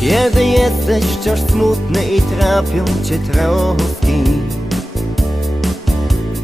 Kiedy jesteś wciąż smutny i trapią cię troski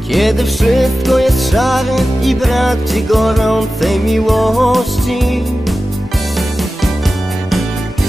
Kiedy wszystko jest szare i brak ci gorącej miłości.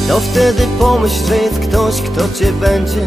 To wtedy pomyśl, że jest ktoś, kto cię będzie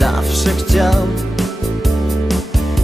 zawsze chciał.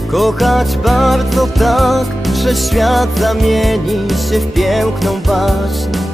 Kochać bardzo tak, że świat zamieni się w piękną baśń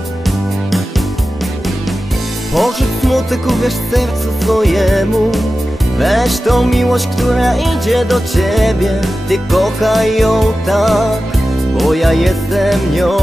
Pożyw smutek, uwierz sercu swojemu. Weź tą miłość, która idzie do ciebie. Ty kochaj ją tak, bo ja jestem nią.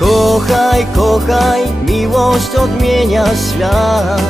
Kochaj, kochaj, miłość odmienia świat.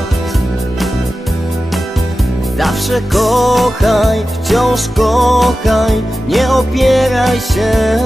Zawsze kochaj, wciąż kochaj, nie opieraj się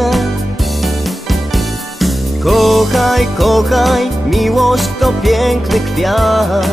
Kochaj, kochaj, miłość to piękny kwiat.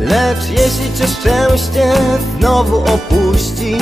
Lecz jeśli cię szczęście znowu opuści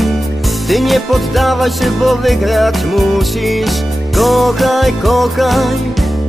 Ty nie poddawaj się, bo wygrać musisz. Kochaj, kochaj,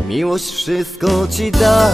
miłość wszystko ci da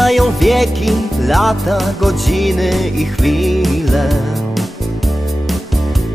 Mijają wieki, lata, godziny i chwile.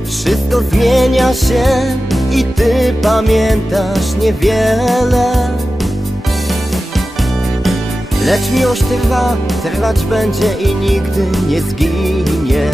Wszystko zmienia się i ty pamiętasz niewiele. Lecz miłość trwa, trwać będzie i nigdy nie zginie.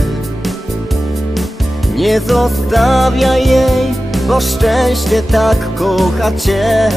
Nie zostawiaj jej, bo szczęście tak kocha cię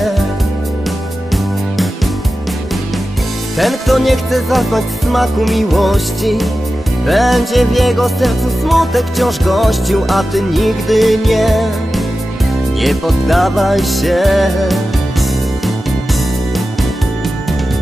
Ten, kto nie chce zaznać smaku miłości Będzie w jego sercu smutek wciąż gościł A ty nigdy nie, nie poddawaj się.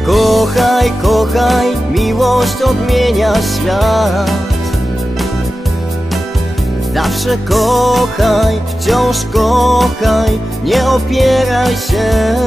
Kochaj, kochaj, miłość odmienia świat. Zawsze kochaj, wciąż kochaj, nie opieraj się.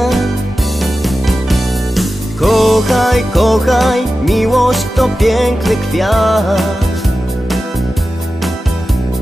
Kochaj, kochaj, miłość to piękny kwiat.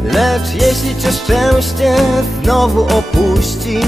Lecz jeśli cię szczęście znowu opuści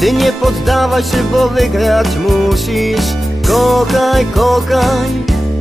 Ty nie poddawaj się, bo wygrać musisz. Kochaj, kochaj,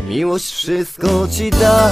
miłość wszystko ci da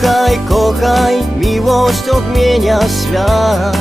Kochaj, kochaj, miłość odmienia świat.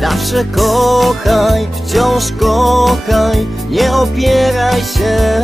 Zawsze kochaj, wciąż kochaj, nie opieraj się.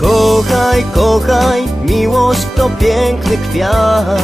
Kochaj, kochaj, miłość to piękny kwiat.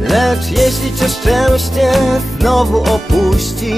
Lecz jeśli cię szczęście znowu opuści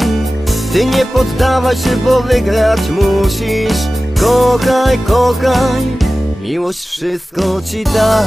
Ty nie poddawaj się, bo wygrać musisz Kochaj, kochaj, miłość wszystko ci da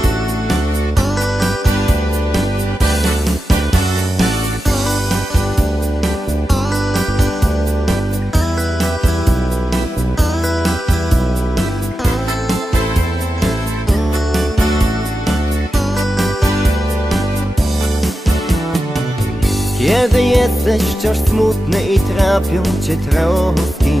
Kiedy jesteś wciąż smutny i trapią cię troski.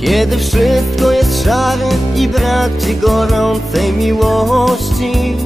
Kiedy wszystko jest szare i brak ci gorącej miłości.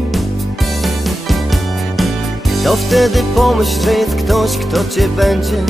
To wtedy pomyśl, że jest ktoś, kto cię będzie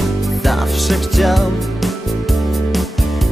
zawsze chciał.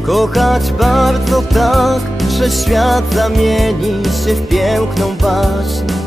Kochać bardzo tak, że świat zamieni się w piękną baśń.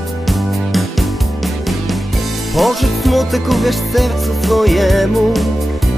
Porzuć smutek, uwierz sercu swojemu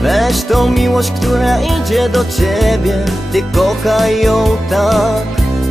Weź tą miłość, która idzie do ciebie. Ty kochaj ją tak,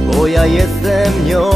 bo ja jestem nią.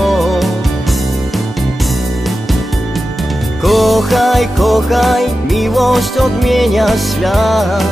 Kochaj, kochaj, miłość odmienia świat.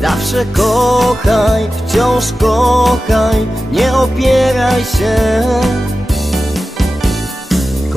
Zawsze kochaj, wciąż kochaj, nie opieraj się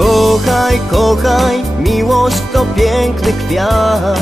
Kochaj, kochaj, miłość to piękny kwiat.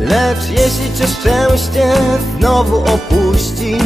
Lecz jeśli cię szczęście znowu opuści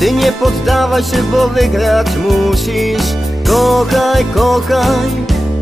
Ty nie poddawaj się, bo wygrać musisz. Kochaj, kochaj,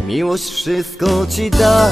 miłość wszystko ci da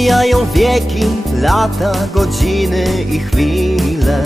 Mijają wieki, lata, godziny i chwile.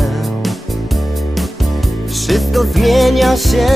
Wszystko zmienia się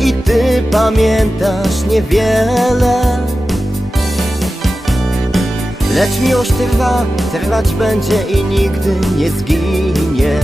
i ty pamiętasz niewiele. Lecz miłość trwa, trwać będzie i nigdy nie zginie.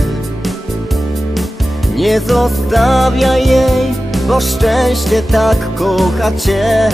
Nie zostawiaj jej, bo szczęście tak kocha cię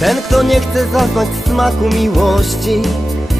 Ten, kto nie chce zaznać smaku miłości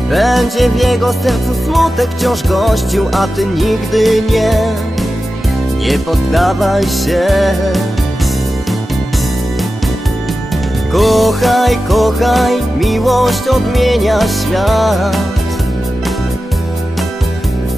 Będzie w jego sercu smutek wciąż gościł A ty nigdy nie, nie poddawaj się. Kochaj, kochaj, miłość odmienia świat.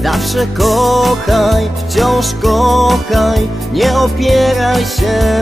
Zawsze kochaj, wciąż kochaj, nie opieraj się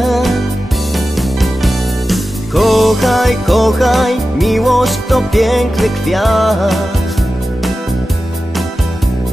Kochaj, kochaj, miłość to piękny kwiat.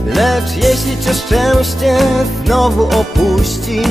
Lecz jeśli cię szczęście znowu opuści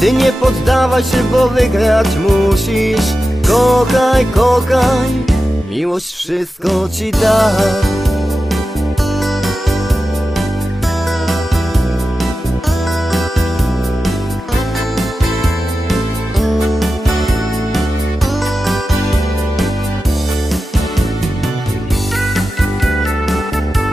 Ty nie poddawaj się, bo wygrać musisz. Kochaj, kochaj, miłość wszystko ci da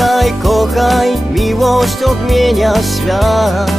Kochaj, kochaj, miłość odmienia świat.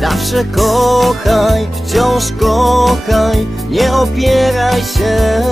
Zawsze kochaj, wciąż kochaj, nie opieraj się.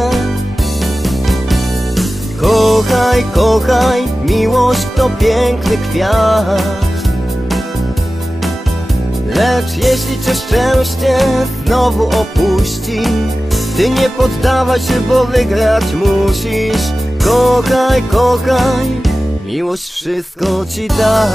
Kochaj, kochaj, miłość to piękny kwiat. Lecz jeśli cię szczęście znowu opuści Ty nie poddawaj się, bo wygrać musisz kochaj, miłość wszystko ci da